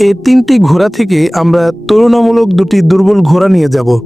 এই তিনটি ঘোড়া থেকে আমরা তুলনামূলক দুটি দুর্বল ঘোড়া নিয়ে যাব।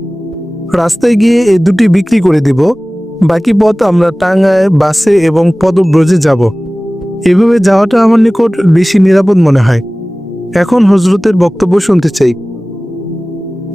রাস্তায় গিয়ে এই দুটি বিক্রি করে দিব। বাকি পথ আমরা টাঙ্গায়, বাসে এবং পদব্রজে যাব। এভাবে যাওয়াটা আমার নিকট বেশি নিরাপদ মনে হয়। এখন হজরতের বক্তব্য শুনতে চাই।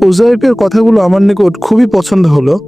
উজাইফের কথাগুলো আমার নিকট খুবই পছন্দ হলো,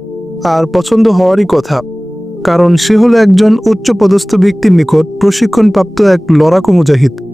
আর পছন্দ হওয়ারই কথা। কারণ সে হলো একজন উচ্চপদস্থ ব্যক্তির নিকট প্রশিক্ষণপ্রাপ্ত এক লড়াকু মুজাহিদ।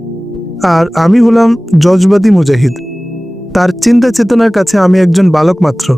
আর আমি হলাম জজবাদী মুজাহিদ। তার চিন্তা চেতনার কাছে আমি একজন বালক মাত্র।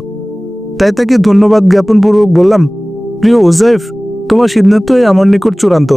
তাই তাকে ধন্যবাদ জ্ঞাপনপূর্বক বললাম, প্রিয় ওজাইফ তোমার সিদ্ধান্তই আমার নিকট চূড়ান্ত।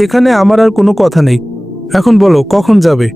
এখানে আমার আর কোনো কথা নেই। এখন বলো, কখন যাবে?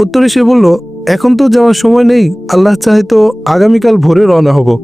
উত্তরে সে বলল, এখন তো যাওয়ার সময় নেই, আল্লাহ চাহে তো আগামীকাল ভোরে রওনা হব।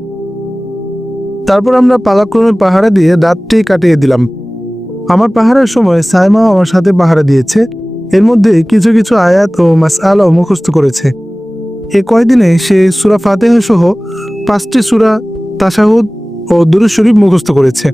তারপর আমরা পালাক্রমে পাহারা দিয়ে রাতটি কাটিয়ে দিলাম। আমার পাহারার সময় সাইমাও আমার সাথে পাহারা দিয়েছে। এর মধ্যে কিছু কিছু আয়াত ও মাস আলাও মুখস্থ করেছে। এ কয়দিনে সে সুরা ফাতেহা সহ পাঁচটি সুরা তাসাহুদ ও দুরুদ শরীফ মুখস্থ করেছে।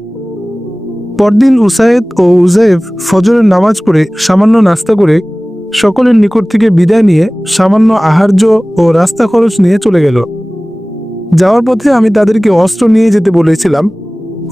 পরদিন উসায়েদ ও উজাইফ ফজরের নামাজ পড়ে সামান্য নাস্তা করে সকলের নিকট থেকে বিদায় নিয়ে সামান্য আহার্য ও রাস্তা খরচ নিয়ে চলে গেল। যাওয়ার পথে আমি তাদেরকে অস্ত্র নিয়ে যেতে বলেছিলাম।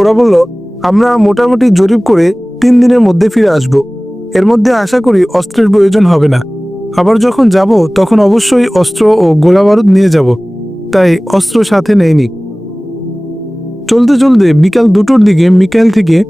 ওরা বলল, আমরা মোটামুটি জরিপ করে তিন দিনের মধ্যে ফিরে আসব। এর মধ্যে আশা করি অস্ত্রের প্রয়োজন হবে না। আবার যখন যাব, তখন অবশ্যই অস্ত্র ও গোলাবারুদ নিয়ে যাব। তাই অস্ত্র সাথে নেয়নি চলতে চলতে বিকাল দুটোর দিকে মিকাইল থেকে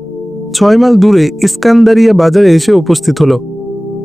ছয় মাইল দূরে ইস্কান্দারিয়া বাজারে এসে উপস্থিত হলো।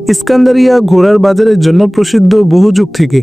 ইস্কান্দারিয়া ঘোড়ার বাজারের জন্য প্রসিদ্ধ বহু যুগ থেকে।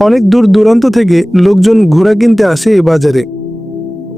অনেক দূর দূরান্ত থেকে লোকজন ঘোড়া কিনতে আসে এই বাজারে।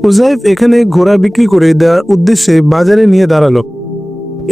উজাইফ এখানে ঘোড়া বিক্রি করে দেওয়ার উদ্দেশ্যে বাজারে নিয়ে দাঁড়াল।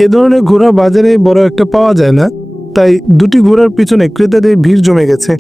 এ ধরনের ঘোড়া বাজারে বড় একটা পাওয়া যায় না, তাই দুটি ঘোড়ার পিছনে ক্রেতাদের ভিড় জমে গেছে।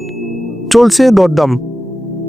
চলছে দরদাম।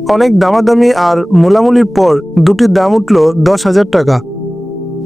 অনেক দামাদামি আর মোলামুলির পর দুটির দাম উঠল দশ হাজার টাকা।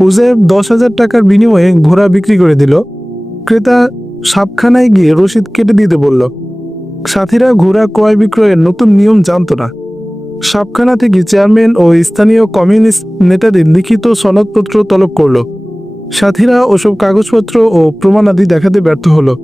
উজেব দশ হাজার টাকার বিনিময়ে ঘোড়া বিক্রি করে দিল। ক্রেতা সাপখানায় গিয়ে রসিদ কেটে দিতে বলল, সাথীরা ঘোড়া ক্রয় বিক্রয়ের নতুন নিয়ম জানত না। সাপখানা থেকে চেয়ারম্যান ও স্থানীয় কমিউনিস্ট নেতাদের লিখিত সনদপত্র তলব করল। সাথীরা ওসব কাগজপত্র ও প্রমাণাদি দেখাতে ব্যর্থ হলো।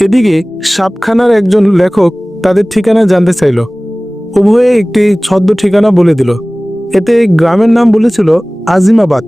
এদিকে সাপখানার একজন লেখক তাদের ঠিকানা জানতে চাইল। উভয়ে একটি ছদ্ম ঠিকানা বলে দিল। এতে গ্রামের নাম বলেছিল আজিমাবাদ।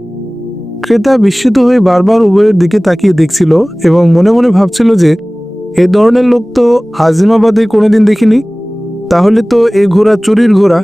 ক্রেতা বিস্মিত হয়ে বারবার উভয়ের দিকে তাকিয়ে দেখছিল এবং মনে মনে ভাবছিল যে, এ ধরনের লোক তো আজিমাবাদে কোনোদিন দেখিনি। তাহলে তো এ ঘোড়া চুরির ঘোড়া।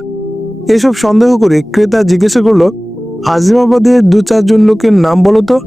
এসব সন্দেহ করে ক্রেতা জিজ্ঞাসা করল আজিমাবাদের দু চারজন লোকের নাম বলো তো?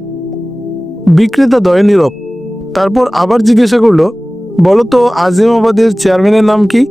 বিক্রেতা দয়ে নীরব। তারপর আবার জিজ্ঞাসা করল, বলো তো আজিমাবাদের চেয়ারম্যানের নাম কি?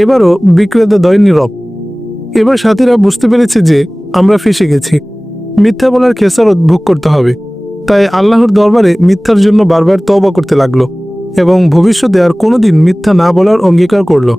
এবারও বিক্রেতা দয় নীরব। এবার সাথীরা বুঝতে পেরেছে যে আমরা ফেসে গেছি। মিথ্যা বলার খেসারত ভোগ করতে হবে। তাই আল্লাহর দরবারে মিথ্যার জন্য বারবার তবা করতে লাগল এবং ভবিষ্যতে আর কোনোদিন মিথ্যা না বলার অঙ্গীকার করল।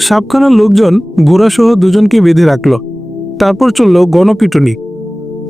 সাপখানার লোকজন ঘোড়াসহ দুজনকে বেঁধে রাখল। তারপর চলল গণপিটুনি।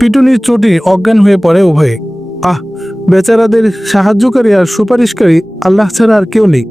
পিটুনির চোটে অজ্ঞান হয়ে পড়ে উভয়ে। আহ, বেচারাদের সাহায্যকারী আর সুপারিশকারী আল্লাহ ছাড়া আর কেউ নেই।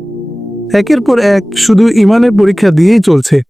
একের পর এক শুধু ইমানের পরীক্ষা দিয়েই চলছে।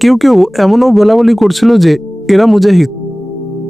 কেউ কেউ এমনও বলাবলি করছিল যে এরা মুজাহিদ।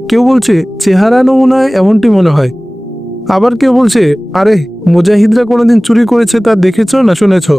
কেউ বলছে চেহারা নমুনায় এমনটি মনে হয়। আবার কেউ বলছে, আরে, মুজাহিদরা কোনোদিন চুরি করেছে তা দেখেছ না শুনেছ?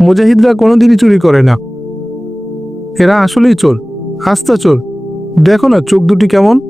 মুজাহিদরা কোনোদিনই চুরি করে না। এরা আসলেই চোর। হাস্তা চোর। দেখো না চোখ দুটি কেমন।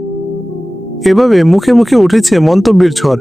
এভাবে মুখে মুখে উঠেছে মন্তব্যের ঝড়।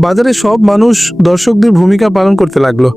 বাজারে সব মানুষ দর্শকদের ভূমিকা পালন করতে লাগল।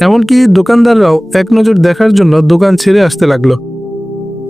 এমনকি দোকানদাররাও এক নজর দেখার জন্য দোকান ছেড়ে আসতে লাগল।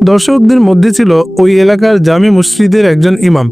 দর্শকদের মধ্যে ছিল ওই এলাকার জামে মসজিদের একজন ইমাম।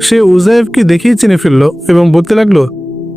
সে উজায়েবকে দেখেই চিনে ফেলল এবং বলতে লাগল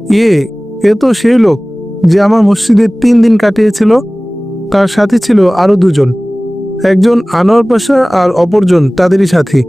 ইয়ে এ তো সেই লোক যে আমার মসজিদে তিন দিন কাটিয়েছিল। তার সাথে ছিল আরও দুজন। একজন আনোয়ার পাশা আর অপরজন তাদেরই সাথী।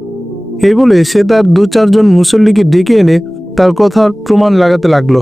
এই বলে সে তার দু চারজন মুসল্লিকে ডেকে এনে তার কথার প্রমাণ লাগাতে লাগল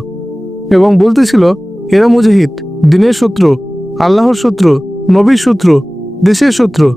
এবং বলতেছিল, এরা মুজাহিদ, দিনের শত্রু, আল্লাহর শত্রু, নবীর শত্রু, দেশের শত্রু।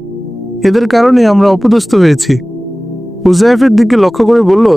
এদের কারণে আমরা অপদস্থ হয়েছি। উজাইফের দিকে লক্ষ্য করে বলল,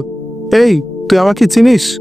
এই, তুই আমাকে চিনিস?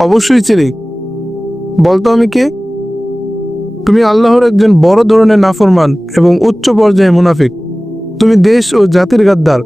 অবশ্যই চিনি। বলতো আমি কে? তুমি আল্লাহর একজন বড় ধরনের নাফরমান এবং উচ্চ পর্যায়ে মুনাফিক। তুমি দেশ ও জাতির গাদ্দার।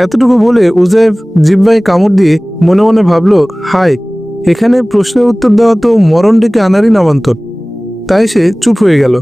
এতটুকু বলে উজাইফ জিব্বাই কামড় দিয়ে মনে মনে ভাবল, হায়, এখানে প্রশ্নের উত্তর দেওয়া তো মরণ ডেকে আনারই নামান্তর। তাই সে চুপ হয়ে গেল।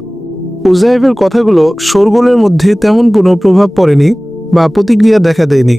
উজাইফের কথাগুলো শোরগোলের মধ্যে তেমন কোনো প্রভাব পড়েনি বা প্রতিক্রিয়া দেখা দেয়নি।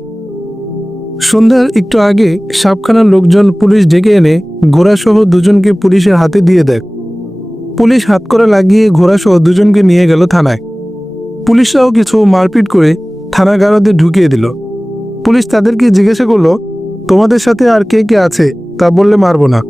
সন্ধ্যার একটু আগে সাপখানার লোকজন পুলিশ ডেকে এনে ঘোড়াসহ দুজনকে পুলিশের হাতে দিয়ে দেয়। পুলিশ হাত করা লাগিয়ে ঘোড়াসহ দুজনকে নিয়ে গেল থানায়। পুলিশরাও কিছু মারপিট করে থানা গারদে ঢুকিয়ে দিল। পুলিশ তাদেরকে জিজ্ঞাসা করল, তোমাদের সাথে আর কে কে আছে? তা বললে, মারবো না।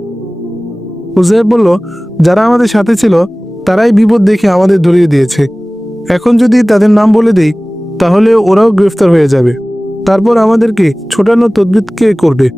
হুজেব বলল, যারা আমাদের সাথে ছিল, তারাই বিপদ দেখে আমাদের ধরিয়ে দিয়েছে। এখন যদি তাদের নাম বলে দেই, তাহলে ওরাও গ্রেফতার হয়ে যাবে। তারপর আমাদেরকে ছোটানো তদবির কে করবে।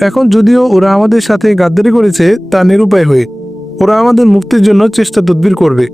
এখন যদিও ওরা আমাদের সাথে গাদ্দারি করেছে, তা নিরুপায় হয়ে ওরা আমাদের মুক্তির জন্য চেষ্টা তদবির করবে।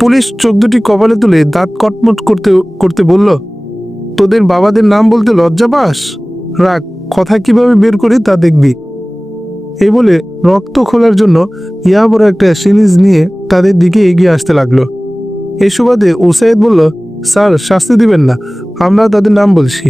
পুলিশ চোখ দুটি কপালে তুলে দাঁত কটমট করতে করতে বলল, তোদের বাবাদের নাম বলতে লজ্জা পাস? রাগ কথা কীভাবে বের করি তা দেখবি। এই বলে রক্ত খোলার জন্য ইয়া বড় একটা সিরিজ নিয়ে তাদের দিকে এগিয়ে আসতে লাগল। এ সুবাদে ওসাইদ বলল, স্যার, শাস্তি দিবেন না, আমরা তাদের নাম বলছি।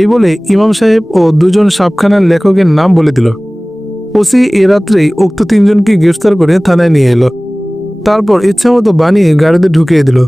এই বলে ইমাম সাহেব ও দুজন সাবখানার লেখকের নাম বলে দিল। ওসি এ রাত্রেই উক্ত তিনজনকে গ্রেফতার করে থানায় নিয়ে এলো। তারপর ইচ্ছামতো বানিয়ে গাড়িতে ঢুকিয়ে দিল।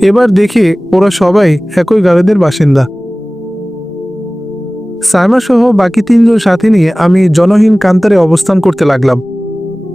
এবার দেখে ওরা সবাই একই গাড়িদের বাসিন্দা। সাইমা সহ বাকি তিনজন সাথী নিয়ে আমি জনহীন কান্তারে অবস্থান করতে লাগলাম।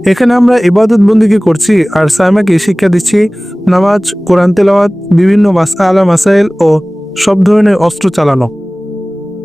এখানে আমরা ইবাদত বন্দিকে করছি আর সাইমাকে শিক্ষা দিচ্ছি নামাজ, কোরআন তেলাওয়াত, বিভিন্ন মাসআলা মাসাইল ও সব ধরনের অস্ত্র চালানো।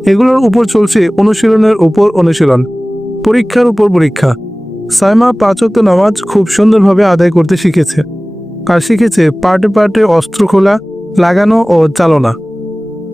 এগুলোর উপর চলছে অনুশীলনের উপর অনুশীলন। পরীক্ষার উপর পরীক্ষা। সাইমা পাঁচক্ত নামাজ খুব সুন্দরভাবে আদায় করতে শিখেছে। আর শিখেছে পার্টে পার্টে অস্ত্র খোলা, লাগানো ও চালনা।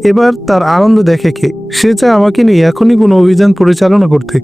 এবার তার আনন্দ দেখে কে? সে চায় আমাকে নিয়ে এখনই কোনো অভিযান পরিচালনা করতে।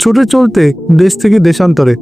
ছুটে চলতে দেশ থেকে দেশান্তরে।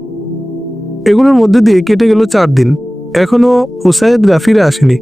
এগুলোর মধ্যে দিয়ে কেটে গেল চার দিন। এখনও ওসায়েদরা ফিরে আসেনি।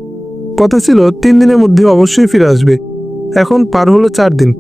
কথা ছিল তিন দিনের মধ্যে অবশ্যই ফিরে আসবে। এখন পার হলো চার দিন।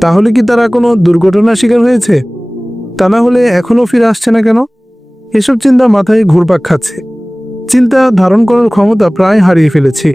তাহলে কি তারা কোনো দুর্ঘটনার শিকার হয়েছে? তা না হলে এখনও ফিরে আসছে না কেন? এসব চিন্তা মাথায় ঘুরপাক খাচ্ছে। চিন্তা ধারণ করার ক্ষমতা প্রায় হারিয়ে ফেলেছি।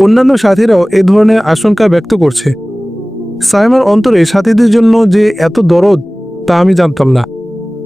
অন্যান্য সাথীরাও এ ধরনের আশঙ্কা ব্যক্ত করছে। সাইমার অন্তরে সাথীদের জন্য যে এত দরদ, তা আমি জানতাম না।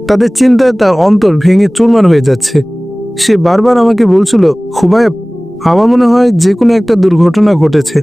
তাদের চিন্তায় তার অন্তর ভেঙে চুরমার হয়ে যাচ্ছে। সে বারবার আমাকে বলছিল, খুবায়েব, আমার মনে হয় যে কোনো একটা দুর্ঘটনা ঘটেছে।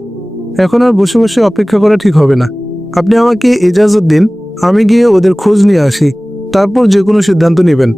এখন আর বসে বসে অপেক্ষা করা ঠিক হবে না। আপনি আমাকে এজাজত দিন। আমি গিয়ে ওদের খোঁজ নিয়ে আসি, তারপর যে কোনো সিদ্ধান্ত নেবেন।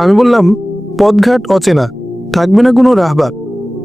আমি বললাম, পথঘাট অচেনা, থাকবে না কোনো রাহবার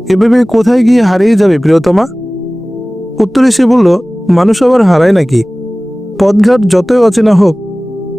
এভাবে কোথায় গিয়ে হারিয়ে যাবে প্রিয়তমা? উত্তরে সে বলল, মানুষ আবার হারায় নাকি? পথঘাট যতই অচেনা হোক,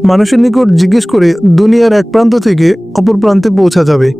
মানুষের নিকট জিজ্ঞেস করে দুনিয়ার এক প্রান্ত থেকে অপর প্রান্তে পৌঁছা যাবে।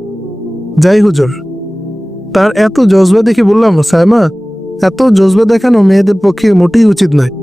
যাই হুজুর তার এত জজবা দেখে বললাম সাইমা এত জজবা দেখানো মেয়েদের পক্ষে মোটেই উচিত নয়।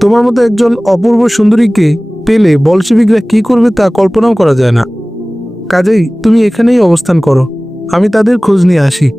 তোমার মতো একজন অপূর্ব সুন্দরীকে পেলে বলশিবিকরা কি করবে তা কল্পনাও করা যায় না। কাজেই তুমি এখানেই অবস্থান করো। আমি তাদের খোঁজ নিয়ে আসি।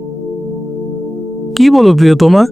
কি বলো প্রিয়তমা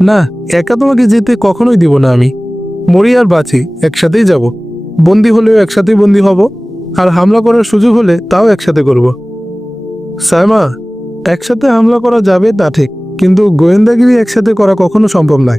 না, একা তোমাকে যেতে কখনোই দিব না আমি। মরি আর বাঁচি, একসাথেই যাব। বন্দি হলেও একসাথেই বন্দি হব। আর হামলা করার সুযোগ হলে তাও একসাথে করব। সাইমা, একসাথে হামলা করা যাবে তা ঠিক, কিন্তু গোয়েন্দাগিরি একসাথে করা কখনো সম্ভব নয়।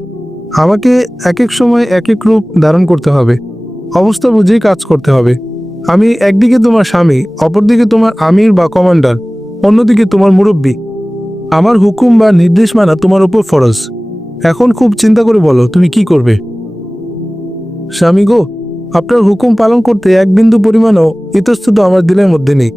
আমাকে এক এক সময় এক এক রূপ ধারণ করতে হবে। অবস্থা বুঝেই কাজ করতে হবে। আমি একদিকে তোমার স্বামী, অপরদিকে তোমার আমির বা কমান্ডার, অন্যদিকে তোমার মুরব্বী। আমার হুকুম বা নির্দেশ মানা তোমার উপর ফরজ। এখন খুব চিন্তা করে বলো, তুমি কি করবে? স্বামী গো, আপনার হুকুম পালন করতে এক বিন্দু পরিমাণও ইতস্তত আমার দিলের মধ্যে নেই।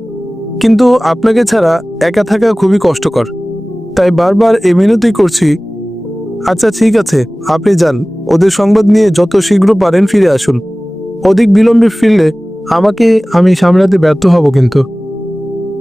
কিন্তু আপনাকে ছাড়া একা থাকা খুবই কষ্টকর। তাই বারবার এ মিনতি করছি আচ্ছা ঠিক আছে। আপনি যান। ওদের সংবাদ নিয়ে যত শীঘ্র পারেন ফিরে আসুন। অধিক বিলম্বে ফিরলে আমাকে আমি সামলাতে ব্যর্থ হব কিন্তু।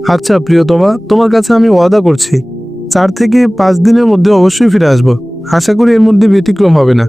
আচ্ছা প্রিয়তমা, তোমার কাছে আমি ওয়াদা করছি। চার থেকে পাঁচ দিনের মধ্যে অবশ্যই ফিরে আসব। আশা করি এর মধ্যে ব্যতিক্রম হবে না।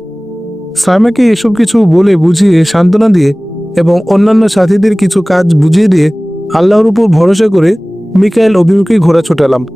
সাইমাকে এসব কিছু বলে বুঝিয়ে সান্ত্বনা দিয়ে এবং অন্যান্য সাথীদের কিছু কাজ বুঝিয়ে দিয়ে আল্লাহর উপর ভরসা করে মিকাইল অভিমুখে ঘোরা ছোটালাম।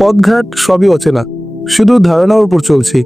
পথঘাট সবই অচেনা। শুধু ধারণার উপর চলছি।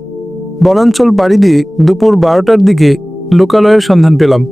বনাঞ্চল পাড়ি দিয়ে দুপুর বারোটার দিকে লোকালয়ের সন্ধান পেলাম।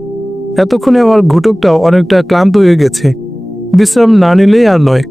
এতক্ষণে আমার ঘটকটাও অনেকটা ক্লান্ত হয়ে গেছে। বিশ্রাম না নিলেই আর নয়।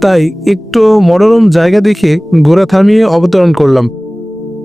তাই একটু মনোরম জায়গা দেখে ঘোড়া থামিয়ে অবতরণ করলাম।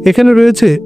এখানে রয়েছে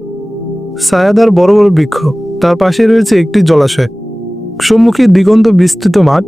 সায়াদার বড় বড় বৃক্ষ। তার পাশে রয়েছে একটি জলাশয়। সম্মুখে দিগন্ত বিস্তৃত মাঠ।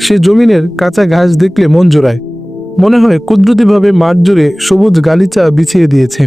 সে জমিনের কাঁচা ঘাস দেখলে মন জোড়ায়। মনে হয় কুদরতিভাবে মাঠ জুড়ে সবুজ গালিচা বিছিয়ে দিয়েছে।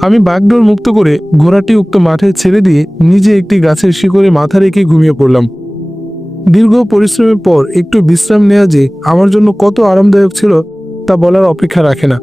আমি বাগডোর মুক্ত করে ঘোড়াটি উক্ত মাঠে ছেড়ে দিয়ে নিজে একটি গাছের শিকড়ে মাথা রেখে ঘুমিয়ে পড়লাম। দীর্ঘ পরিশ্রমের পর একটু বিশ্রাম নেওয়া যে আমার জন্য কত আরামদায়ক ছিল তা বলার অপেক্ষা রাখে না।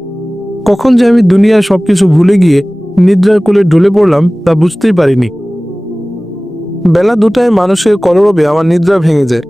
কখন যে আমি দুনিয়ার সবকিছু ভুলে গিয়ে নিদ্রার কোলে ঢলে পড়লাম তা বুঝতেই পারিনি। বেলা দুটায় মানুষের কলরবে আমার নিদ্রা ভেঙে যায়।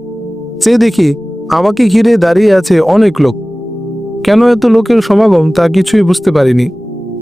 চেয়ে দেখি আমাকে ঘিরে দাঁড়িয়ে আছে অনেক লোক। কেন এত লোকের সমাগম তা কিছুই বুঝতে পারিনি।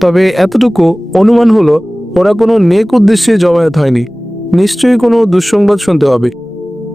তবে এতটুকু অনুমান হলো, ওরা কোনো নেক উদ্দেশ্যে জমায়েত হয়নি। নিশ্চয়ই কোনো দুঃসংবাদ শুনতে হবে।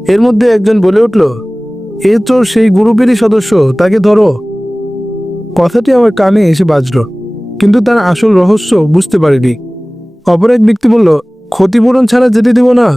এর মধ্যে একজন বলে উঠল, এ তো সেই গ্রুপেরই সদস্য, তাকে ধরো। কথাটি আমার কানে এসে বাজল, কিন্তু তার আসল রহস্য বুঝতে পারিনি। অপর এক ব্যক্তি বলল, ক্ষতিপূরণ ছাড়া যেতে দেব না?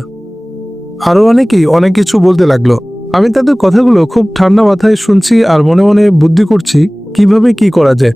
আরও অনেকেই অনেক কিছু বলতে লাগল। আমি তাদের কথাগুলো খুব ঠান্ডা মাথায় শুনছি আর মনে মনে বুদ্ধি করছি কীভাবে কি করা যায়।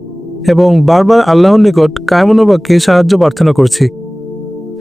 এবং বারবার আল্লাহর নিকট কায়মনোবাক্যে সাহায্য প্রার্থনা করছি।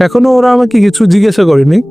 এখনও ওরা আমাকে কিছু জিজ্ঞাসা করেনি।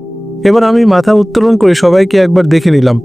এবার আমি মাথা উত্তোলন করে সবাইকে একবার দেখে নিলাম।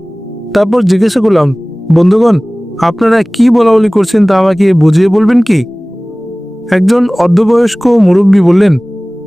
তারপর জিজ্ঞাসা করলাম, বন্ধুগণ, আপনারা কি বলা বলি করছেন তা আমাকে বুঝিয়ে বলবেন কি? একজন অর্ধবয়স্ক মুরব্বী বললেন,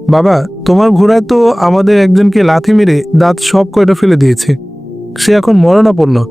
বাবা, তোমার ঘোড়ায় তো আমাদের একজনকে লাথি মেরে দাঁত সব কয়টা ফেলে দিয়েছে। সে এখন মরণাপন্ন।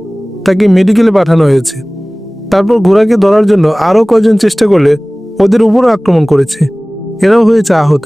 তাকে মেডিকেলে পাঠানো হয়েছে। তারপর ঘোড়াকে ধরার জন্য আরও কয়জন চেষ্টা করলে ওদের উপরও আক্রমণ করেছে। এরাও হয়েছে আহত।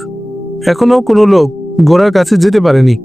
এখনও কোনো লোক ঘোড়ার কাছে যেতে পারেনি।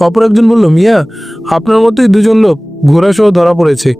অপর একজন বলল, মিয়া, আপনার মতোই দুজন লোক ঘোড়া সহ ধরা পড়েছে।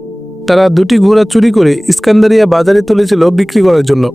তারা দুটি ঘোড়া চুরি করে ইস্কান্দারিয়া বাজারে তুলেছিল বিক্রি করার জন্য।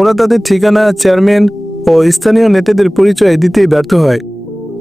ওরা তাদের ঠিকানা, চেয়ারম্যান ও স্থানীয় নেতাদের পরিচয় দিতেই ব্যর্থ হয়।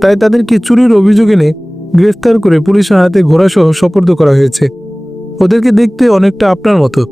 তাই তাদেরকে চুরির অভিযোগ এনে গ্রেফতার করে পুলিশের হাতে ঘোড়াসহ সোপর্দ করা হয়েছে। ওদেরকে দেখতে অনেকটা আপনার মতো।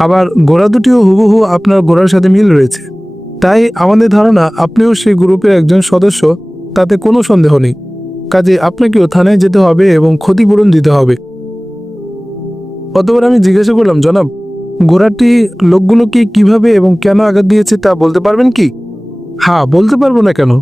আবার ঘোড়া দুটিও হুবহু আপনার ঘোড়ার সাথে মিল রয়েছে। তাই আমাদের ধারণা, আপনিও সেই গ্রুপের একজন সদস্য, তাতে কোনো সন্দেহ নেই। কাজে আপনাকেও থানায় যেতে হবে এবং ক্ষতিপূরণ দিতে হবে। অতবার আমি জিজ্ঞাসা করলাম, জনাব, ঘোড়াটি লোকগুলোকে কীভাবে এবং কেন আঘাত দিয়েছে তা বলতে পারবেন কি? হ্যাঁ বলতে পারব না কেন।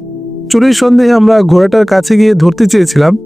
চুরির সন্দেহে আমরা ঘোড়াটার কাছে গিয়ে ধরতে চেয়েছিলাম।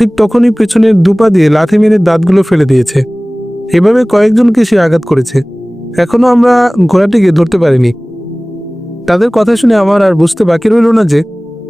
ঠিক তখনই পেছনের দুপা দিয়ে লাথি মেরে দাঁতগুলো ফেলে দিয়েছে। এভাবে কয়েকজনকে সে আঘাত করেছে। এখনও আমরা ঘোড়াটিকে ধরতে পারিনি। তাদের কথা শুনে আমার আর বুঝতে বাকি রইল না যে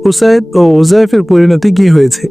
উসাইদ ও ওজাইফের পরিণতি কি হয়েছে।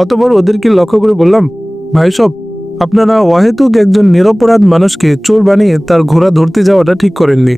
অতপর ওদেরকে লক্ষ্য করে বললাম, ভাই সব, আপনারা ওয়াহেতুক একজন নিরপরাধ মানুষকে চোর বানিয়ে তার ঘোড়া ধরতে যাওয়াটা ঠিক করেননি।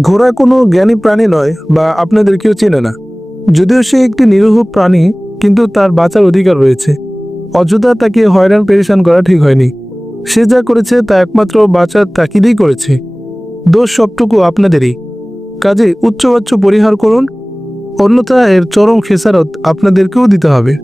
ঘোড়া কোনো জ্ঞানী প্রাণী নয় বা আপনাদের কেউ চেনে না। যদিও সে একটি নিরীহ প্রাণী কিন্তু তার বাঁচার অধিকার রয়েছে। অযথা তাকে হয়রান পেরেশান করা ঠিক হয়নি। সে যা করেছে তা একমাত্র বাঁচার তাকিদেই করেছে। দোষ সবটুকু আপনাদেরই। কাজে উচ্চবাচ্য পরিহার করুন। অন্যথা এর চরম খেসারত আপনাদেরকেও দিতে হবে।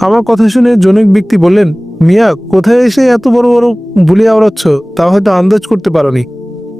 আমার কথা শুনে জনক ব্যক্তি বললেন, মিয়া, কোথায় এসে এত বড় বড় বুলি আওড়াচ্ছ? তা হয়তো আন্দাজ করতে পারোনি।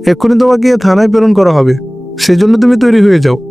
এক্ষুনি তোমাকে থানায় প্রেরণ করা হবে। সেজন্য তুমি তৈরি হয়ে যাও।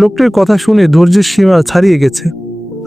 লোকটির কথা শুনে ধৈর্যের সীমা ছাড়িয়ে গেছে।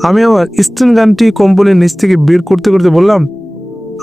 আমি আমার স্টেন গানটি কম্বলের নিচ থেকে বের করতে করতে বললাম,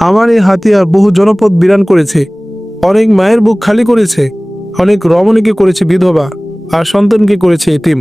আমার এই হাতিয়ার বহু জনপদ বিরান করেছে, অনেক মায়ের বুক খালি করেছে, অনেক রমণীকে করেছে বিধবা আর সন্তানকে করেছে এতিম।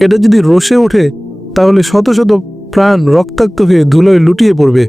এটা যদি রসে ওঠে, তাহলে শত শত প্রাণ রক্তাক্ত হয়ে ধুলোয় লুটিয়ে পড়বে।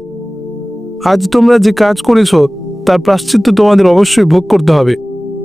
আজ তোমরা যে কাজ করেছ, তার প্রাশ্চিত্য তোমাদের অবশ্যই ভোগ করতে হবে।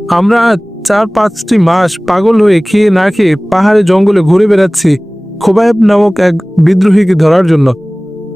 আমরা আজ চার পাঁচটি মাস পাগল হয়ে খেয়ে না খেয়ে পাহাড়ে জঙ্গলে ঘুরে বেড়াচ্ছি খোবায়েব নামক এক বিদ্রোহীকে ধরার জন্য।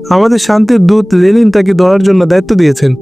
আমাদের শান্তির দূত লেনিন তাকে ধরার জন্য দায়িত্ব দিয়েছেন।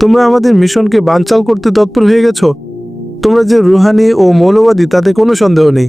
তোমরা আমাদের মিশনকে বানচাল করতে তৎপর হয়ে গেছো? তোমরা যে রুহানি ও মৌলবাদী, তাতে কোনো সন্দেহ নেই।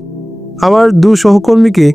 আমার দু সহকর্মীকে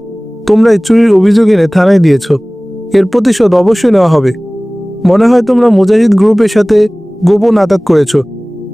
তোমরা চুরির অভিযোগ এনে থানায় দিয়েছ। এর প্রতিশোধ অবশ্যই নেওয়া হবে। মনে হয় তোমরা মুজাহিদ গ্রুপের সাথে গোপন আঘাত করেছ।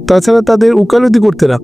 তাছাড়া তাদের উকালতি করতে না।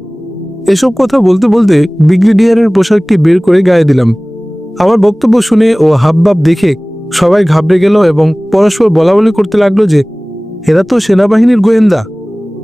এসব কথা বলতে বলতে ব্রিগেডিয়ারের পোশাকটি বের করে গায়ে দিলাম। আমার বক্তব্য শুনে ও হাবভাব দেখে সবাই ঘাবড়ে গেল এবং পরস্পর বলা বলি করতে লাগল যে, এরা তো সেনাবাহিনীর গোয়েন্দা।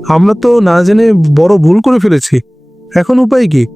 আমরা তো না জেনে বড় ভুল করে ফেলেছি। এখন উপায় কি?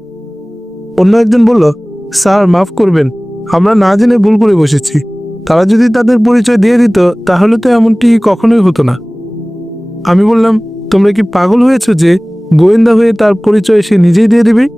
অন্য একজন বলল, স্যার, মাফ করবেন। আমরা না জেনে ভুল করে বসেছি। তারা যদি তাদের পরিচয় দিয়ে দিত, তাহলে তো এমনটি কখনোই হতো না। আমি বললাম, তোমরা কি পাগল হয়েছো যে গোয়েন্দা হয়ে তার পরিচয় সে নিজেই দিয়ে দেবে?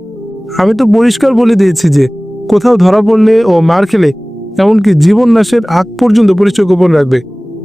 আমি তো পরিষ্কার বলে দিয়েছি যে, কোথাও ধরা পড়লে ও মার খেলে, এমনকি জীবন নাশের আগ পর্যন্ত পরিচয় গোপন রাখবে।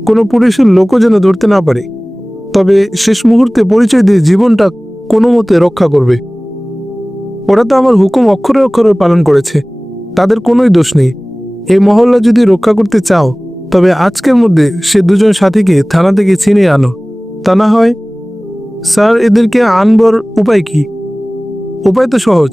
কোনো পুলিশের লোকও যেন ধরতে না পারে। তবে শেষ মুহূর্তে পরিচয় দিয়ে জীবনটা কোনো মতে রক্ষা করবে। ওরা তো আমার হুকুম অক্ষরে অক্ষরে পালন করেছে। তাদের কোনোই দোষ নেই। এই মহল্লা যদি রক্ষা করতে চাও, তবে আজকের মধ্যে সে দুজন সাথীকে থানা থেকে ছিনিয়ে আনো। তা না হয় স্যার, এদেরকে আনবার উপায় কি? উপায় তো সহজ।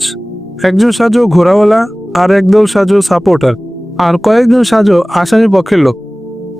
একজন সাজো ঘোড়াওয়ালা আর একদল সাজো সাপোর্টার। আর কয়েকজন সাজো আসামি পক্ষের লোক।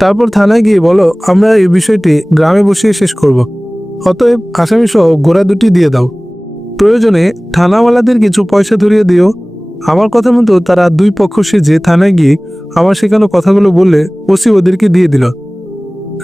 তারপর থানায় গিয়ে বলো, আমরা এই বিষয়টি গ্রামে বসিয়ে শেষ করব। অতএব আসামি সহ ঘোড়া দুটি দিয়ে দাও। প্রয়োজনে থানাওয়ালাদের কিছু পয়সা ধরিয়ে দিও। আমার কথা মতো তারা দুই পক্ষ সেজে থানায় গিয়ে আমার শেখানো কথাগুলো বললে ওসি ওদেরকে দিয়ে দিল।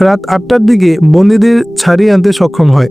রাত আটটার দিকে বন্দীদের ছাড়িয়ে আনতে সক্ষম হয়।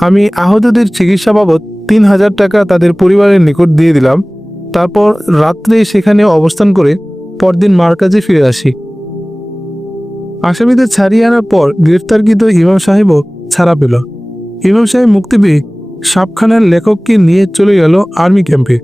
আমি আহতদের চিকিৎসা বাবদ তিন হাজার টাকা তাদের পরিবারের নিকট দিয়ে দিলাম। তারপর রাত্রে সেখানে অবস্থান করে পরদিন মার কাছে ফিরে আসি। আসামিদের ছাড়িয়ে আনার পর গ্রেফতারকৃত ইমাম সাহেবও ছাড়া পেল। ইমাম সাহেব মুক্তি পেয়ে সাপখানার লেখককে নিয়ে চলে গেল আর্মি ক্যাম্পে।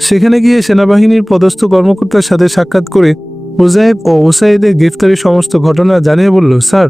সেখানে গিয়ে সেনাবাহিনীর পদস্থ কর্মকর্তার সাথে সাক্ষাৎ করে ওজাহেব ও ওসাইদের গ্রেফতারের সমস্ত ঘটনা জানিয়ে বলল, স্যার,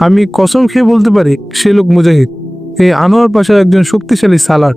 আমি কসম খেয়ে বলতে পারি, সে লোক মুজাহিদ। এই আনোয়ার পাশার একজন শক্তিশালী সালার।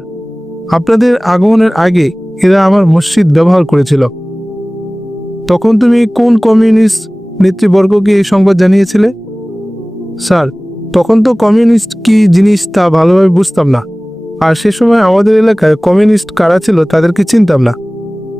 আপনাদের আগমনের আগে এরা আমার মসজিদ ব্যবহার করেছিল। তখন তুমি কোন কমিউনিস্ট নেতৃবর্গকে এই সংবাদ জানিয়েছিলে? স্যার, তখন তো কমিউনিস্ট কি জিনিস তা ভালোভাবে বুঝতাম না। আর সে সময় আমাদের এলাকায় কমিউনিস্ট কারা ছিল তাদেরকে চিনতাম না।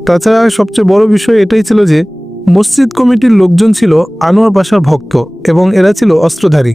তাছাড়া সবচেয়ে বড় বিষয় এটাই ছিল যে, মসজিদ কমিটির লোকজন ছিল আনোয়ার পাশার ভক্ত এবং এরা ছিল অস্ত্রধারী।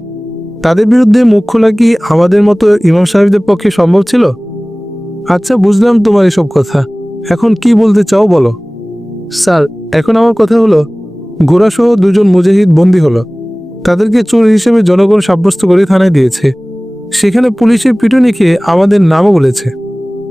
তাদের বিরুদ্ধে মুখ খোলা কি আমাদের মতো ইমাম সাহেবদের পক্ষে সম্ভব ছিল? আচ্ছা বুঝলাম তোমার এসব কথা। এখন কি বলতে চাও বলো? স্যার, এখন আমার কথা হলো ঘোড়াসহ দুজন মুজাহিদ বন্দী হলো। তাদেরকে চোর হিসেবে জনগণ সাব্যস্ত করে থানায় দিয়েছে। সেখানে পুলিশের পিটুনি খেয়ে আমাদের নামও বলেছে।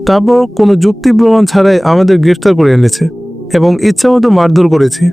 তারপর কোনো যুক্তি প্রমাণ ছাড়াই আমাদের গ্রেফতার করে এনেছে এবং ইচ্ছামতো মারধর করেছে।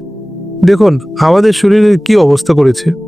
দেখুন, আমাদের শরীরের কি অবস্থা করেছে।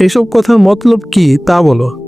এসব কথার মতলব কি তা বলো।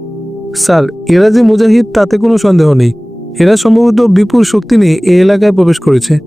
স্যার, এরা যে মুজাহিদ, তাতে কোনো সন্দেহ নেই। এরা সম্ভবত বিপুল শক্তি নিয়ে এই এলাকায় প্রবেশ করেছে।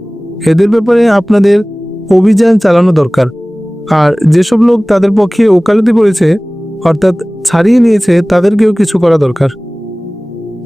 এদের ব্যাপারে আপনাদের অভিযান চালানো দরকার। আর যেসব লোক তাদের পক্ষে ওকালতি করেছে, অর্থাৎ ছাড়িয়ে নিয়েছে, তাদেরকেও কিছু করা দরকার।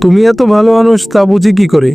তুমি এত ভালো মানুষ, তা বুঝি কি করে?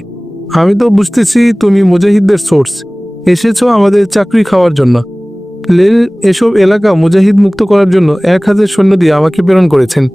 আমি তো বুঝতেছি তুমি মুজাহিদদের সোর্স। এসেছ আমাদের চাকরি খাওয়ার জন্য। লেল, এসব এলাকা মুজাহিদ মুক্ত করার জন্য এক হাজার সৈন্য দিয়ে আমাকে প্রেরণ করেছেন।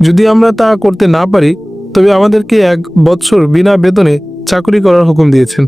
যদি আমরা তা করতে না পারি, তবে আমাদেরকে এক বৎসর বিনা বেতনে চাকরি করার হুকুম দিয়েছেন।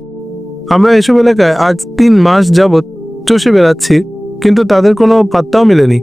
আমরা এসব এলাকায় আজ তিন মাস যাবৎ চষে বেড়াচ্ছি, কিন্তু তাদের কোনো পাত্তাও মেলেনি।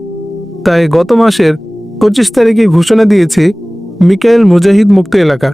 তাই গত মাসের পঁচিশ তারিখে ঘোষণা দিয়েছি, মিকাইল মুজাহিদ মুক্ত এলাকা।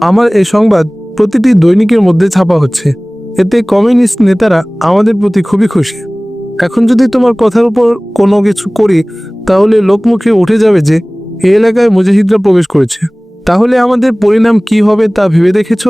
আমার এই সংবাদ প্রতিটি দৈনিকের মধ্যে ছাপা হচ্ছে। এতে কমিউনিস্ট নেতারা আমাদের প্রতি খুবই খুশি। এখন যদি তোমার কথার উপর কোনো কিছু করি, তাহলে লোকমুখে উঠে যাবে যে এই এলাকায় মুজাহিদরা প্রবেশ করেছে। তাহলে আমাদের পরিণাম কি হবে তা ভেবে দেখেছ?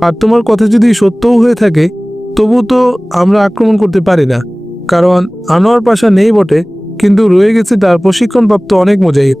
আর তোমার কথা যদি সত্যও হয়ে থাকে, তবু তো আমরা আক্রমণ করতে পারি না। কারণ আনোয়ার পাশা নেই বটে, কিন্তু রয়ে গেছে তার প্রশিক্ষণপ্রাপ্ত অনেক মুজাহিদ।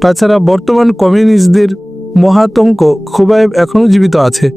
তাছাড়া বর্তমান কমিউনিস্টদের মহাতঙ্ক খোবায়েব এখনও জীবিত আছে।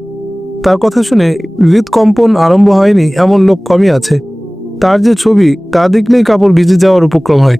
তার কথা শুনে হৃদকম্পন আরম্ভ হয়নি, এমন লোক কমই আছে। তার যে ছবি, তা দেখলেই কাপড় ভিজে যাওয়ার উপক্রম হয়।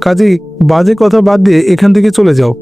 কাজেই বাজে কথা বাদ দিয়ে এখান থেকে চলে যাও।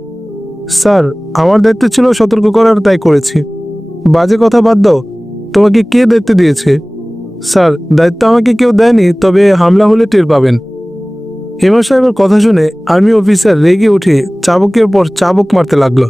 স্যার, আমার দায়িত্ব ছিল সতর্ক করার, তাই করেছি। বাজে কথা বাদ দাও, তোমাকে কে দায়িত্ব দিয়েছে? স্যার, দায়িত্ব আমাকে কেউ দেয়নি, তবে হামলা হলে টের পাবেন। হেমা সাহেবের কথা শুনে আর্মি অফিসার রেগে উঠে চাবুকের পর চাবুক মারতে লাগল।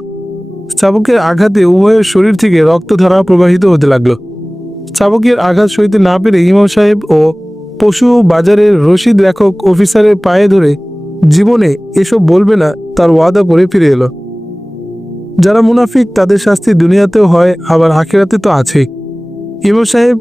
চাবুকের আঘাতে উভয়ের শরীর থেকে রক্তধারা প্রবাহিত হতে লাগল। চাবুকের আঘাত সইতে না পেরে ইমাম সাহেব ও পশু বাজারের রশিদ লেখক অফিসারের পায়ে ধরে জীবনে এসব বলবে না, তার ওয়াদা করে ফিরে এলো। যারা মুনাফিক, তাদের শাস্তি দুনিয়াতেও হয়, আবার আখেরাতে তো আছেই। ইমাম সাহেব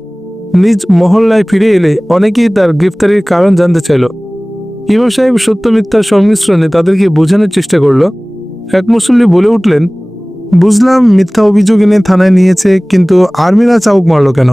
নিজ মহল্লায় ফিরে এলে অনেকেই তার গ্রেফতারির কারণ জানতে চাইল। ইমাম সাহেব সত্য মিথ্যার সংমিশ্রণে তাদেরকে বোঝানোর চেষ্টা করল। এক মুসল্লি বলে উঠলেন, বুঝলাম মিথ্যা অভিযোগ এনে থানায় নিয়েছে, কিন্তু আর্মিরা চাউক মারল কেন?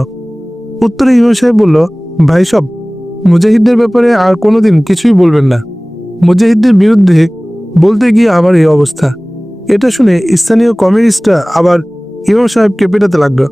উত্তরে ইমাম সাহেব বলল, ভাই সব মুজাহিদদের ব্যাপারে আর কোনোদিন কিছুই বলবেন না। মুজাহিদদের বিরুদ্ধে বলতে গিয়ে আমার এই অবস্থা। এটা শুনে স্থানীয় কমিউনিস্টরা আবার ইমাম সাহেবকে পেটাতে লাগল।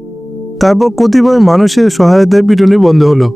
তারপর কতিপয় মানুষের সহায়তায় পিটুনি বন্ধ হলো।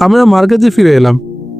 আমরা মার কাছে ফিরে এলাম।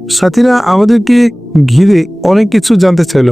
সাথীরা আমাদেরকে ঘিরে অনেক কিছু জানতে চাইল।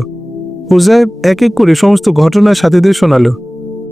হুজাইব এক এক করে সমস্ত ঘটনা সাথীদের শোনালো।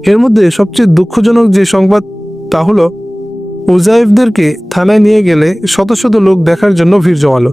এর মধ্যে সবচেয়ে দুঃখজনক যে সংবাদ তা হলো উজাইফদেরকে থানায় নিয়ে গেলে শত শত লোক দেখার জন্য ভিড় জমালো।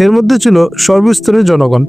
এর মধ্যে ছিল সর্বস্তরের জনগণ।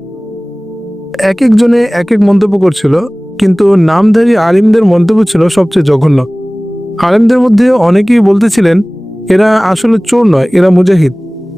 এক একজনে এক এক মন্তব্য করছিল, কিন্তু নামধারী আলিমদের মন্তব্য ছিল সবচেয়ে জঘন্য। আলিমদের মধ্যে অনেকেই বলতেছিলেন, এরা আসলে চোর নয়, এরা মুজাহিদ।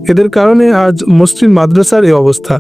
এদের কারণে আজ মসজিদ মাদ্রাসার এই অবস্থা।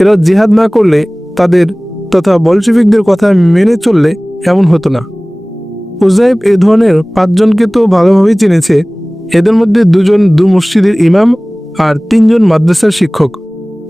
এরা জিহাদ না করলে তাদের তথা বলশিবিকদের কথা মেনে চললে এমন হতো না। উজাইব এ ধরনের পাঁচজনকে তো ভালোভাবেই চিনেছে। এদের মধ্যে দুজন দু মসজিদের ইমাম আর তিনজন মাদ্রাসার শিক্ষক।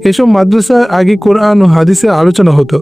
এসব মাদ্রাসার আগে কোরআন ও হাদিসের আলোচনা হতো।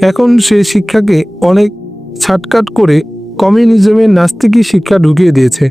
এখন সেই শিক্ষাকে অনেক ছাটকাট করে কমিউনিজমের নাস্তিকী শিক্ষা ঢুকিয়ে দিয়েছে।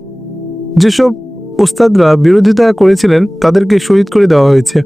যেসব ওস্তাদরা বিরোধিতা করেছিলেন তাদেরকে শহীদ করে দেওয়া হয়েছে।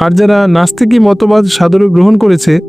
আর যারা নাস্তিকী মতবাদ সাদরে গ্রহণ করেছে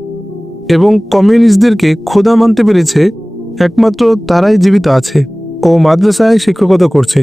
এবং কমিউনিস্টদেরকে খোদা মানতে পেরেছে একমাত্র তারাই জীবিত আছে ও মাদ্রাসায় শিক্ষকতা করছে।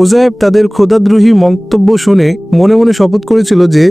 ওজায়েব তাদের খোদাদ্রোহী মন্তব্য শুনে মনে মনে শপথ করেছিল যে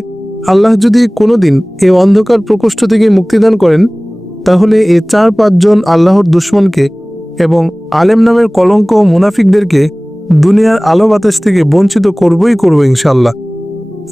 আল্লাহ যদি কোনোদিন এ অন্ধকার প্রকোষ্ঠ থেকে মুক্তিদান করেন, তাহলে এ চার পাঁচজন আল্লাহর দুশ্মনকে এবং আলেম নামের কলঙ্ক ও মুনাফিকদেরকে দুনিয়ার আলো বাতাস থেকে বঞ্চিত করবই করব ইনশাল্লাহ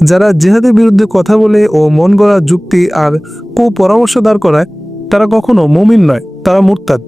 যারা জেহাদের বিরুদ্ধে কথা বলে ও মন গড়া যুক্তি আর কুপরামর্শ দাঁড় করায়, তারা কখনো মমিন নয়, তারা মুরতাদ।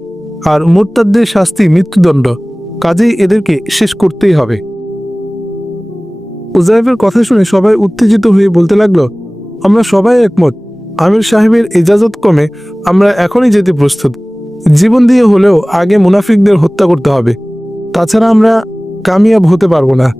আর মুরতাদদের শাস্তি মৃত্যুদণ্ড। কাজেই এদেরকে শেষ করতেই হবে। উজাইফের কথা শুনে সবাই উত্তেজিত হয়ে বলতে লাগল, আমরা সবাই একমত। আমির সাহেবের ইজাজত কমে আমরা এখনই যেতে প্রস্তুত। জীবন দিয়ে হলেও আগে মুনাফিকদের হত্যা করতে হবে। তাছাড়া আমরা কামিয়াব হতে পারব না।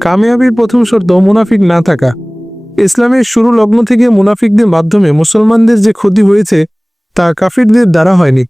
কামিয়াবির প্রথম শর্ত মুনাফিক না থাকা। ইসলামের শুরু লগ্ন থেকে মুনাফিকদের মাধ্যমে মুসলমানদের যে ক্ষতি হয়েছে তা কাফিরদের দ্বারা হয়নি।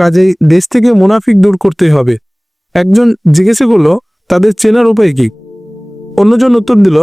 কাজেই দেশ থেকে মুনাফিক দূর করতেই হবে। একজন জিজ্ঞেস করল, তাদের চেনার উপায় কি? অন্যজন উত্তর দিল,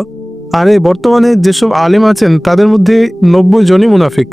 আরে, বর্তমানে যেসব আলেম আছেন, তাদের মধ্যে নব্বই জনই মুনাফিক।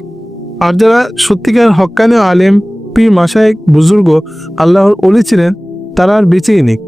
আর যারা সত্যিকার হক্কানে আলেম, পীর মাসায়েক বুজুর্গ, আল্লাহর অলি ছিলেন, তারা আর বেঁচেই নেই।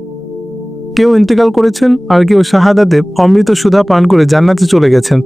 কেউ ইন্তেকাল করেছেন আর কেউ শাহাদাতে অমৃত সুধা পান করে জান্নাতে চলে গেছেন।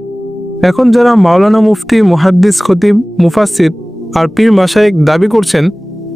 এখন যারা মাওলানা মুফতি, মুহাদ্দিস, খতিব মুফাসির আর পীর মাসায়েক দাবি করছেন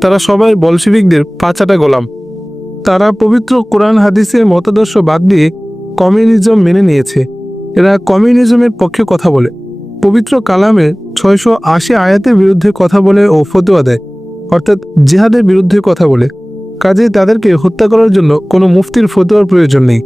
তারা সবাই বলশিবিকদের পাঁচাটা গোলাম। তারা পবিত্র কোরআন হাদিসের মতাদর্শ বাদ দিয়ে কমিউনিজম মেনে নিয়েছে। এরা কমিউনিজমের পক্ষে কথা বলে। পবিত্র কালামের ছয়শো আশি আয়াতের বিরুদ্ধে কথা বলে ও ফতোয়া দেয়। অর্থাৎ জিহাদের বিরুদ্ধে কথা বলে। কাজেই তাদেরকে হত্যা করার জন্য কোনো মুফতির ফতোয়ার প্রয়োজন নেই।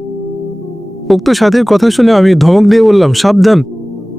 উক্ত সাথীর কথা শুনে আমি ধমক দিয়ে বললাম, সাবধান।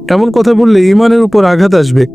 এমন কথা বললে ইমানের উপর আঘাত আসবে।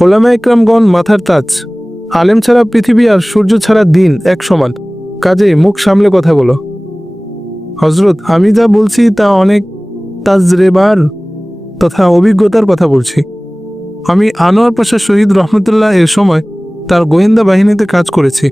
ওলামা ইকরামগণ মাথার তাজ। আলেম ছাড়া পৃথিবী আর সূর্য ছাড়া দিন এক সমান। কাজে মুখ সামলে কথা বলো। হজরত আমি যা বলছি তা অনেক তাজরেবার তথা অভিজ্ঞতার কথা বলছি। আমি আনোয়ার পাশা শহীদ রহমতুল্লাহ এর সময় তার গোয়েন্দা বাহিনীতে কাজ করেছি।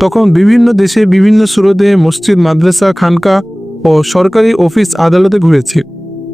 তখন বিভিন্ন দেশে বিভিন্ন সুরতে মসজিদ, মাদ্রাসা, খানকা ও সরকারি অফিস আদালতে ঘুরেছি।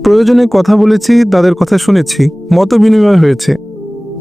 প্রয়োজনে কথা বলেছি, তাদের কথা শুনেছি মত বিনিময় হয়েছে।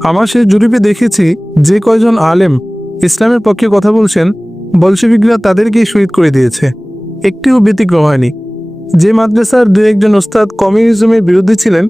আমার সে জরিপে দেখেছি যে কয়জন আলেম ইসলামের পক্ষে কথা বলছেন বলশেবিকরা তাদেরকেই শহীদ করে দিয়েছে। একটিও ব্যতিক্রম হয়নি। যে মাদ্রাসার দু একজন ওস্তাদ কমিউনিজমের বিরুদ্ধে ছিলেন,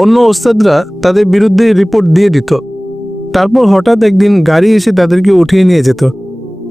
অন্য ওস্তাদরা তাদের বিরুদ্ধে রিপোর্ট দিয়ে দিত। তারপর হঠাৎ একদিন গাড়ি এসে তাদেরকে উঠিয়ে নিয়ে যেত।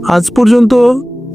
আজ পর্যন্ত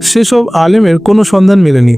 সেসব আলেমের কোনো সন্ধান মেলেনি।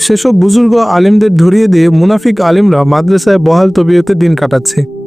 সেসব বুজুর্গ আলেমদের ধরিয়ে দিয়ে মুনাফিক আলেমরা মাদ্রাসায় বহাল তবিয়তে দিন কাটাচ্ছে।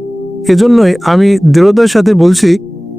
এজন্যই আমি দৃঢ়তার সাথে বলছি,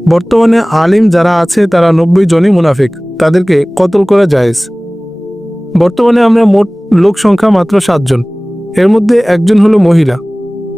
বর্তমানে আলিম যারা আছে তারা নব্বই জনই মুনাফিক, তাদেরকে কতল করা জায়েজ? বর্তমানে আমরা মোট লোক সংখ্যা মাত্র সাতজন এর মধ্যে একজন হলো মহিলা।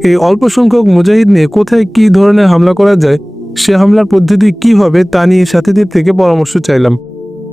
এই অল্প সংখ্যক মুজাহিদ নিয়ে কোথায় কি ধরনের হামলা করা যায়, সে হামলার পদ্ধতি কি হবে তা নিয়ে সাথীদের থেকে পরামর্শ চাইলাম।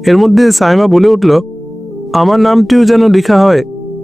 এর মধ্যে সাইমা বলে উঠল, আমার নামটিও যেন লেখা হয়,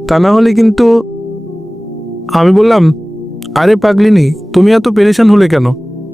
তা না হলে কিন্তু, আমি বললাম আরে পাগলিনি, তুমি এত পেরেশান হলে কেন?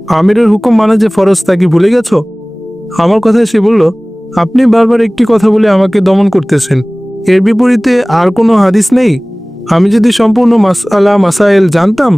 আমিরের হুকুম মানা যে ফরজ তা কি ভুলে গেছো? আমার কথায় সে বলল, আপনি বারবার একটি কথা বলে আমাকে দমন করতেছেন। এর বিপরীতে আর কোনো হাদিস নেই? আমি যদি সম্পূর্ণ মাসালা মাসাইল জানতাম,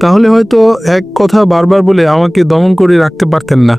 তাহলে হয়তো এক কথা বারবার বলে আমাকে দমন করে রাখতে পারতেন না।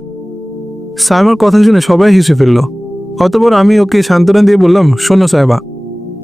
সাইমার কথা শুনে সবাই হেসে ফেলল। অতপর আমি ওকে সান্ত্বনা দিয়ে বললাম, শোনো সাহেবা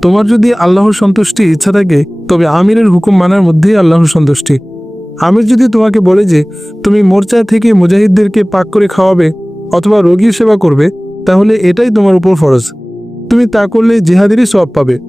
তোমার যদি আল্লাহর সন্তুষ্টি ইচ্ছা থাকে, তবে আমিরের হুকুম মানার মধ্যেই আল্লাহর সন্তুষ্টি। আমির যদি তোমাকে বলে যে, তুমি মোর্চা থেকে মুজাহিদদেরকে পাক করে খাওয়াবে অথবা রোগীর সেবা করবে, তাহলে এটাই তোমার উপর ফরজ। তুমি তা করলে জিহাদেরই সব পাবে।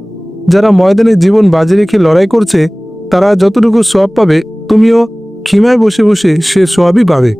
যারা ময়দানে জীবন বাজে রেখে লড়াই করছে, তারা যতটুকু সব পাবে, তুমিও খিমায় বসে বসে সে সবই পাবে।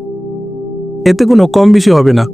এতে কোনো কম বেশি হবে না।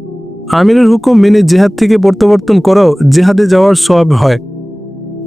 আমিরের হুকুম মেনে জেহাদ থেকে প্রত্যাবর্তন করাও জেহাদে যাওয়ার সব হয়।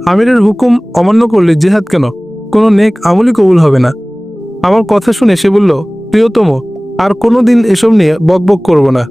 আমিরের হুকুম অমান্য করলে জেহাদ কেন? কোনো নেক আমলই কবুল হবে না। আমার কথা শুনে সে বলল, প্রিয়তম, আর কোনো দিন এসব নিয়ে বকবক করব না।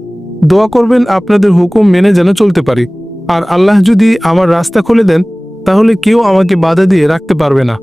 দোয়া করবেন আপনাদের হুকুম মেনে যেন চলতে পারি। আর আল্লাহ যদি আমার রাস্তা খুলে দেন, তাহলে কেউ আমাকে বাধা দিয়ে রাখতে পারবে না।